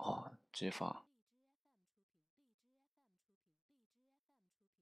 哦，直接发。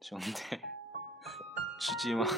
兄弟，吃鸡吗？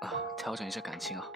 啊，调整一下感情啊。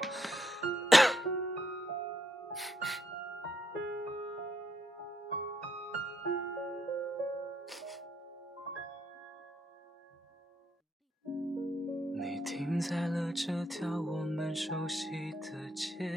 停在了这条我们熟悉的街。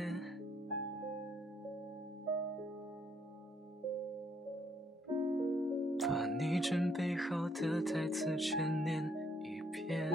把你准备好的台词全念一遍。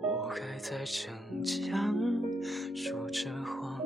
我还在逞强，说着谎，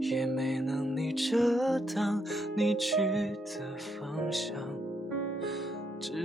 也没能力遮挡你去的方向。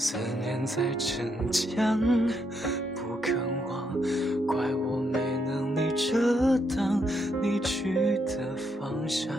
思念在逞强，不肯忘，怪我没能力遮挡你去的方向。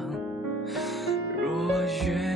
若越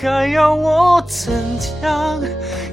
还要我怎样？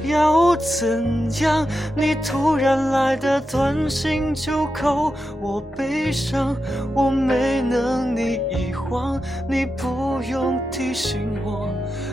要怎样？你突然来的短信就够我悲伤，我没能力遗忘，你不用提醒我，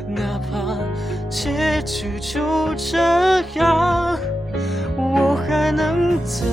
哪怕结局就这样。我还能怎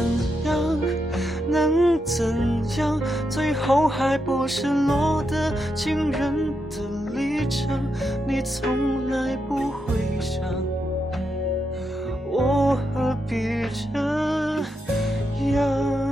样？能怎样？最后还不是落得情人的场？你从来不会想，我何必这样？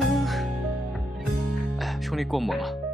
哎，兄弟过猛了。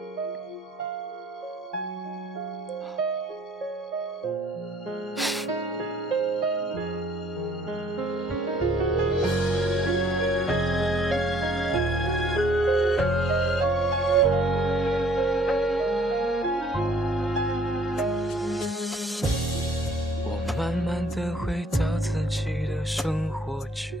慢慢的回到自己的生活圈，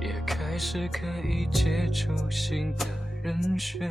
也开始可以接触新的人选。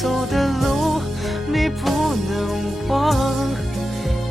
走的路你不能忘，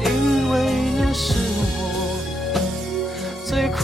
因为那是我最快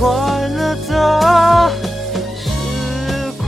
乐的时光。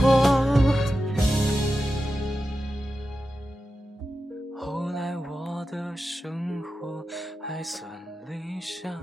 后来我的生活还算理想。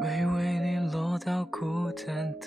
没为你落到孤单的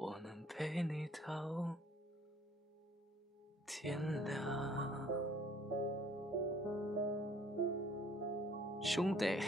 我能陪你到天亮。兄弟。